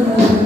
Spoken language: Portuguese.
Música